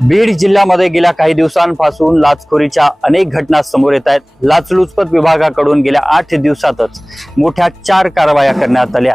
बीड जिल्ह्यामध्ये गेल्या काही दिवसांपासून लाचखोरीच्या अनेक घटना समोर येत आहेत. लाचलुचपत विभागाकडून गेल्या आठ दिवसातच मोठ्या चार कारवाया करण्यात आल्या.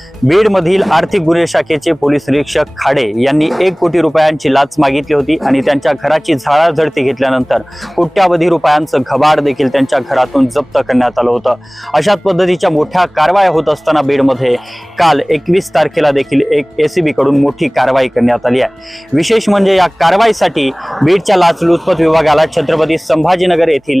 बीडमधील आर्थिक गुन्हे शाखेचे पोलीस निरीक्षक खाडे यांनी एक कोटी रुपयांची लाच मागितली होती आणि त्यांच्या घराची झाडाझडती घेतल्यानंतर कोट्यावधी रुपयांचं घबाड देखील त्यांच्या घरातून जप्त करण्यात आलं होतं. अशाच पद्धतीच्या मोठ्या कारवाया होत असताना बीडमध्ये काल एकवीस तारखेला देखील एक एसीबी कडून मोठी कारवाई करण्यात आली आहे. विशेष म्हणजे या कारवाईसाठी बीडच्या लाचलुचपत विभागाला छत्रपती संभाजीनगर येथील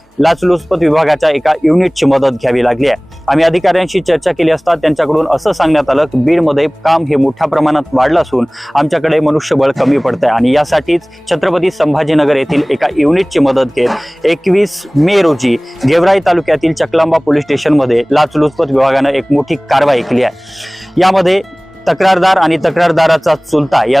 लाचलुचपत विभागाच्या एका युनिटची मदत घ्यावी लागली आहे. आम्ही अधिकाऱ्यांशी चर्चा केली असता त्यांच्याकडून असं सांगण्यात आलं की बीडमध्ये काम हे मोठ्या प्रमाणात वाढलं असून आमच्याकडे मनुष्यबळ कमी पडत आहे आणि यासाठीच छत्रपती संभाजीनगर येथील एका युनिटची मदत घेत एकवीस मे रोजी गेवराई तालुक्यातील चकलांबा पोलीस स्टेशनमध्ये लाचलुचपत विभागानं एक मोठी कारवाई केली आहे. यामध्ये तक्रारदार आणि तक्रारदाराचा चुलता या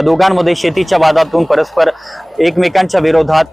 दोघांमध्ये शेतीच्या वादातून परस्पर एकमेकांच्या विरोधात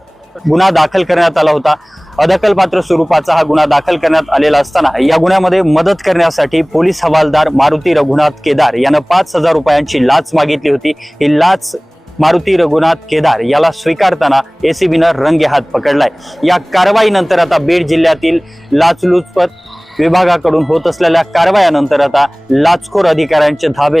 गुन्हा दाखल करण्यात आला होता. अदखलपात्र स्वरूपाचा हा गुन्हा दाखल करण्यात आलेला असताना या गुन्ह्यामध्ये मदत करण्यासाठी पोलीस हवालदार मारुती रघुनाथ केदार यानं पाच हजार रुपयांची लाच मागितली होती. ही लाच मारुती रघुनाथ केदार याला स्वीकारताना एसीबीनं रंगे हात पकडलाय. या कारवाईनंतर आता बीड जिल्ह्यातील लाचलुचपत विभागाकडून होत असलेल्या कारवायानंतर आता लाचखोर अधिकाऱ्यांचे धाबे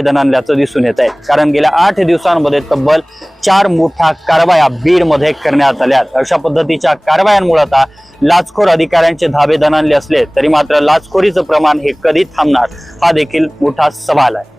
दणानल्याचं दिसून येत आहे कारण गेल्या आठ दिवसांमध्ये तब्बल चार मोठ्या कारवाया बीडमध्ये करण्यात आल्या अशा पद्धतीच्या कारवायांमुळे आता लाचखोर अधिकाऱ्यांचे धाबे दणानले असले तरी मात्र लाचखोरीचं प्रमाण हे कधी थांबणार हा देखील मोठा सवाल आहे.